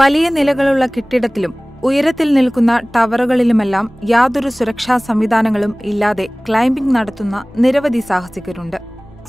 വലിയ നിലകളുള്ള കെട്ടിടത്തിലും ഉയരത്തിൽ നിൽക്കുന്ന ടവറുകളിലുമെല്ലാം യാതൊരു സുരക്ഷാ സംവിധാനങ്ങളും ഇല്ലാതെ ക്ലൈംബിംഗ് നടത്തുന്ന നിരവധി സാഹസികരുണ്ട്.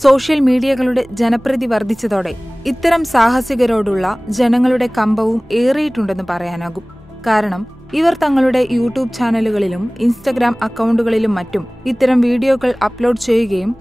സോഷ്യൽ മീഡിയകളുടെ ജനപ്രീതി വർദ്ധിച്ചതോടെ ഇത്തരം സാഹസികരോടുള്ള ജനങ്ങളുടെ കമ്പവും ഏറിയിട്ടുണ്ടെന്ന് പറയാനാകും. കാരണം ഇവർ തങ്ങളുടെ യൂട്യൂബ് ചാനലുകളിലും ഇൻസ്റ്റഗ്രാം അക്കൗണ്ടുകളിലും മറ്റും ഇത്തരം വീഡിയോകൾ അപ്ലോഡ് ചെയ്യുകയും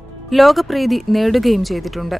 ലോകപ്രീതി നേടുകയും ചെയ്തിട്ടുണ്ട്.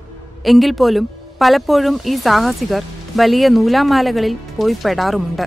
എങ്കിൽ പോലും പലപ്പോഴും ഈ സാഹസികർ വലിയ നൂലാമാലകളിൽ പോയി പെടാറുമുണ്ട്.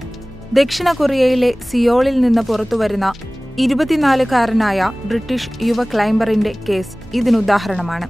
ദക്ഷിണ കൊറിയയിലെ സിയോളിൽ നിന്ന് പുറത്തുവരുന്ന ഇരുപത്തിനാലുകാരനായ ബ്രിട്ടീഷ് യുവ ക്ലൈംബറിന്റെ കേസ് ഇതിനുദാഹരണമാണ്.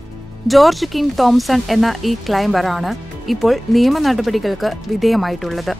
ജോർജ് കിങ് തോംസൺ എന്ന ഈ ക്ലൈംബറാണ് ഇപ്പോൾ നിയമ നടപടികൾക്ക് വിധേയമായിട്ടുള്ളത്.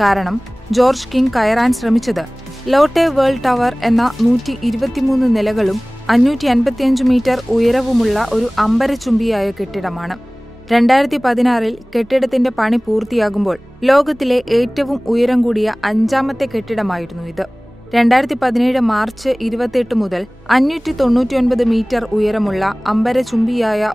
കാരണം ജോർജ് കിങ് കയറാൻ ശ്രമിച്ചത് ലോട്ടെ വേൾഡ് ടവർ എന്ന നൂറ്റി ഇരുപത്തിമൂന്ന് നിലകളും അഞ്ഞൂറ്റി അൻപത്തിയഞ്ച് മീറ്റർ ഉയരവുമുള്ള ഒരു അമ്പരചുംബിയായ കെട്ടിടമാണ്. രണ്ടായിരത്തി പതിനാറിൽ കെട്ടിടത്തിന്റെ പണി പൂർത്തിയാകുമ്പോൾ ലോകത്തിലെ ഏറ്റവും ഉയരം കൂടിയ അഞ്ചാമത്തെ കെട്ടിടമായിരുന്നു ഇത്. രണ്ടായിരത്തി പതിനേഴ് മാർച്ച് ഇരുപത്തിയെട്ട് മുതൽ അഞ്ഞൂറ്റി തൊണ്ണൂറ്റിയൊൻപത് മീറ്റർ ഉയരമുള്ള അമ്പരചുംബിയായ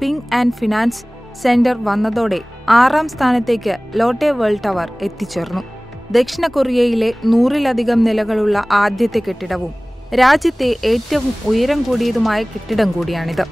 പിങ് ആൻഡ് ഫിനാൻസ് സെന്റർ വന്നതോടെ ആറാം സ്ഥാനത്തേക്ക് ലോട്ടെ വേൾഡ് ടവർ എത്തിച്ചേർന്നു. ദക്ഷിണ കൊറിയയിലെ നൂറിലധികം നിലകളുള്ള ആദ്യത്തെ കെട്ടിടവും രാജ്യത്തെ ഏറ്റവും ഉയരം കൂടിയതുമായ കെട്ടിടം കൂടിയാണിത്.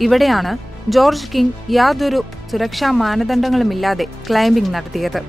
ഇവിടെയാണ് ജോർജ് കിങ് യാതൊരു സുരക്ഷാ മാനദണ്ഡങ്ങളുമില്ലാതെ ക്ലൈംബിംഗ് നടത്തിയത്.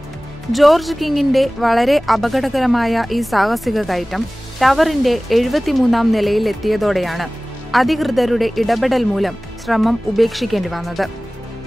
ജോർജ് കിങ്ങിന്റെ വളരെ അപകടകരമായ ഈ സാഹസിക കയറ്റം ടവറിന്റെ എഴുപത്തിമൂന്നാം നിലയിൽ എത്തിയതോടെയാണ് അധികൃതരുടെ ഇടപെടൽ മൂലം ശ്രമം ഉപേക്ഷിക്കേണ്ടി വന്നത്.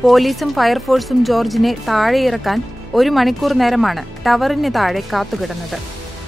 പോലീസും ഫയർഫോഴ്സും ജോർജിനെ താഴെയിറക്കാൻ ഒരു മണിക്കൂർ നേരമാണ് ടവറിന് താഴെ കാത്തുകിടന്നത്.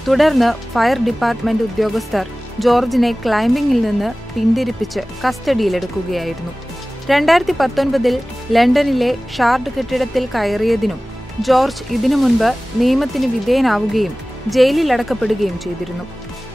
തുടർന്ന് ഫയർ ഡിപ്പാർട്ട്മെന്റ് ഉദ്യോഗസ്ഥർ ജോർജിനെ ക്ലൈംബിംഗിൽ നിന്ന് പിന്തിരിപ്പിച്ച് കസ്റ്റഡിയിലെടുക്കുകയായിരുന്നു. രണ്ടായിരത്തി പത്തൊൻപതിൽ ലണ്ടനിലെ ഷാർഡ് കെട്ടിടത്തിൽ കയറിയതിനും ജോർജ് ഇതിനു മുൻപ് നിയമത്തിന് വിധേയനാവുകയും ജയിലിലടക്കപ്പെടുകയും ചെയ്തിരുന്നു.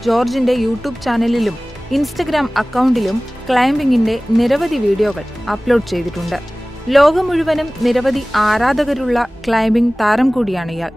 ജോർജിന്റെ യൂട്യൂബ് ചാനലിലും ഇൻസ്റ്റഗ്രാം അക്കൗണ്ടിലും ക്ലൈംബിങ്ങിന്റെ നിരവധി വീഡിയോകൾ അപ്ലോഡ് ചെയ്തിട്ടുണ്ട്. ലോകം മുഴുവനും നിരവധി ആരാധകരുള്ള ക്ലൈംബിംഗ് താരം കൂടിയാണ് ഇയാൾ.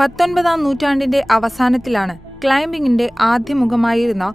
പത്തൊൻപതാം നൂറ്റാണ്ടിന്റെ അവസാനത്തിലാണ് ക്ലൈംബിങ്ങിന്റെ ആദ്യമുഖമായിരുന്ന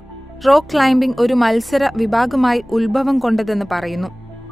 റോക്ക് ക്ലൈംബിംഗ് ഒരു മത്സര വിഭാഗമായി ഉത്ഭവം കൊണ്ടതെന്ന് പറയുന്നു.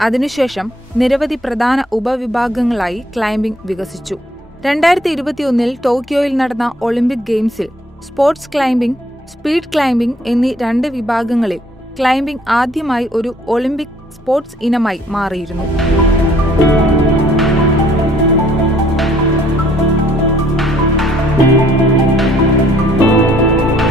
അതിനുശേഷം നിരവധി പ്രധാന ഉപവിഭാഗങ്ങളായി ക്ലൈംബിംഗ് വികസിച്ചു. രണ്ടായിരത്തി ഇരുപത്തിയൊന്നിൽ ടോക്കിയോയിൽ നടന്ന ഒളിമ്പിക് ഗെയിംസിൽ സ്പോർട്സ് ക്ലൈംബിംഗ് സ്പീഡ് ക്ലൈംബിംഗ് എന്നീ രണ്ട് വിഭാഗങ്ങളിൽ ക്ലൈംബിംഗ് ആദ്യമായി ഒരു ഒളിമ്പിക് സ്പോർട്സ് ഇനമായി മാറിയിരുന്നു.